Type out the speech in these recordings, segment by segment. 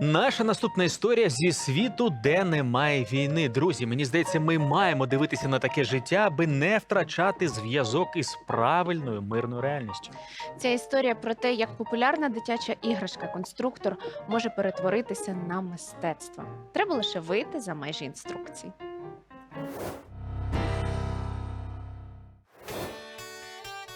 Наша наступна історія зі світу, де немає війни. Друзі, мені здається, ми маємо дивитися на таке життя, аби не втрачати зв'язок із правильною мирною реальністю. Ця історія про те, як популярна дитяча іграшка конструктор може перетворитися на мистецтво. Треба лише вийти за межі інструкцій.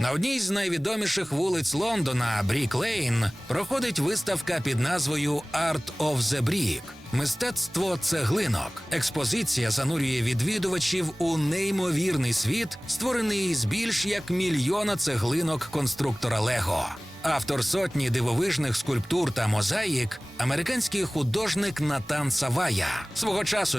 На одній з найвідоміших вулиць Лондона, Брік Лейн, проходить виставка під назвою Art of the Brick – мистецтво цеглинок. Експозиція занурює відвідувачів у неймовірний світ, створений з більш як мільйона цеглинок конструктора Лего. Автор сотні дивовижних скульптур та мозаїк американський художник Натан Савая. Свого часу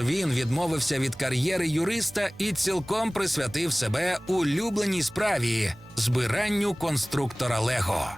він відмовився від кар'єри юриста і цілком присвятив себе улюбленій справі збиранню конструктора Лего.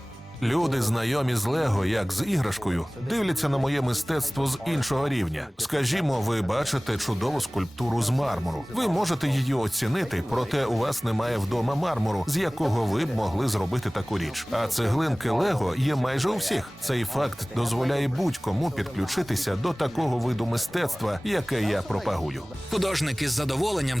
Люди, знайомі з Лего, як з іграшкою, дивляться на моє мистецтво з іншого рівня. Скажімо, ви бачите чудову скульптуру з мармуру. Ви можете її оцінити, проте у вас немає вдома мармуру, з якого ви б могли зробити таку річ. А цеглинки Лего є майже у всіх. Цей факт дозволяє будь-кому підключитися до такого виду мистецтва, яке я пропагую. Художник із задоволенням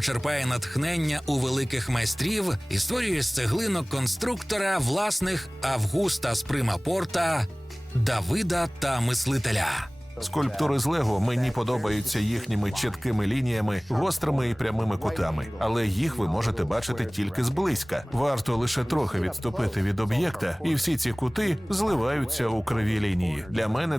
черпає натхнення у великих майстрів і створює з цеглинок конструктора власних Августа з Примапорта, Давида та мислителя. Скульптури з Лего мені подобаються їхніми чіткими лініями, гострими і прямими кутами, але їх ви можете бачити тільки зблизька. Варто лише трохи відступити від об'єкта, і всі ці кути зливаються у криві лінії. Для мене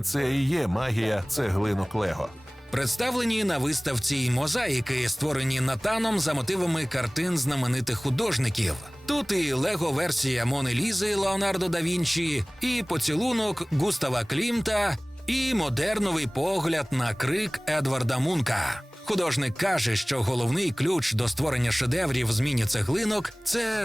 це і є магія цеглинок Лего. Представлені на виставці мозаїки, створені Натаном за мотивами картин знаменитих художників. Тут і лего-версія Мони Лізи Леонардо да Вінчі, і поцілунок Густава Клімта, і модерновий погляд на крик Едварда Мунка. Художник каже, що головний ключ до створення шедеврів з міні-цеглинок це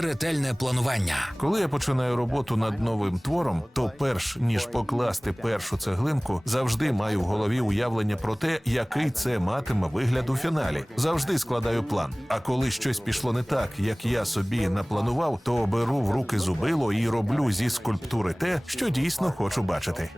ретельне планування. Коли я починаю роботу над новим твором, то перш ніж покласти першу цеглинку, завжди маю в голові уявлення про те, який це матиме вигляд у фіналі. Завжди складаю план. А коли щось пішло не так, як я собі напланував, то беру в руки зубило і роблю зі скульптури те, що дійсно хочу бачити.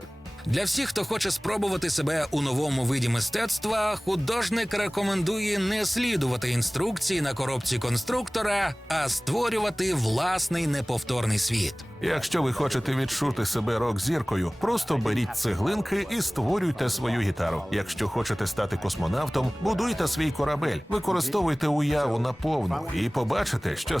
Для всіх, хто хоче спробувати себе у новому виді мистецтва, художник рекомендує не слідувати інструкції на коробці конструктора, а створювати власний неповторний світ. Якщо ви хочете відчути себе рок-зіркою, просто беріть цеглинки і створюйте свою гітару. Якщо хочете стати космонавтом, будуйте свій корабель, використовуйте уяву на повну і побачите, що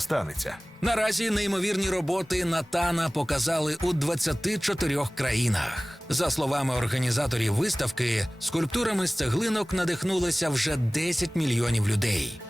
станеться. Наразі неймовірні роботи Натана показали у 24 країнах. За словами організаторів виставки, скульптурами з цеглинок надихнулися вже 10 мільйонів людей.